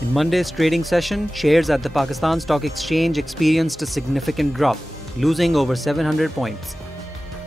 In Monday's trading session, shares at the Pakistan Stock Exchange experienced a significant drop, losing over 700 points.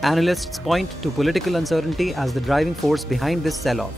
Analysts point to political uncertainty as the driving force behind this sell off.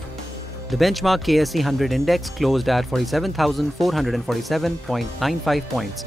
The benchmark KSE 100 index closed at 47,447.95 points,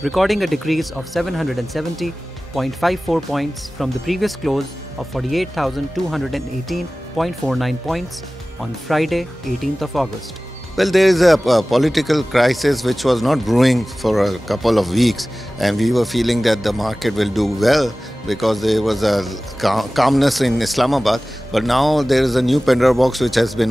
recording a decrease of 770.54 points from the previous close of 48,218.49 points on Friday, 18th of August. Well, there is a, a, political crisis which was not brewing for a couple of weeks, and we were feeling that the market will do well because there was a cal- calmness in Islamabad. But now there is a new Pandora box which has been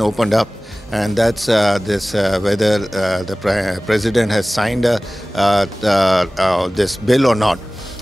opened up, and that's uh, this uh, whether uh, the pre- president has signed a, uh, uh, this bill or not.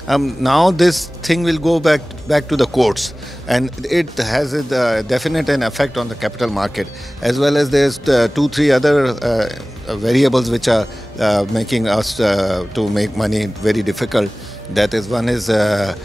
Um, now this thing will go back back to the courts, and it has a uh, definite an effect on the capital market, as well as there's uh, two three other uh, variables which are uh, making us uh, to make money very difficult. That is one is uh,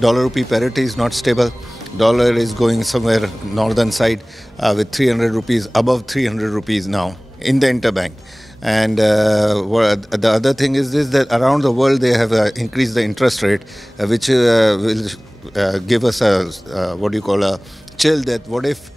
dollar rupee parity is not stable. Dollar is going somewhere northern side with 300 rupees above 300 rupees now in the interbank. And uh, the other thing is this that around the world they have uh, increased the interest rate, uh, which will give us a what do you call a chill that what if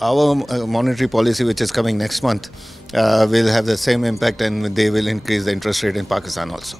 our monetary policy, which is coming next month, will have the same impact and they will increase the interest rate in Pakistan also.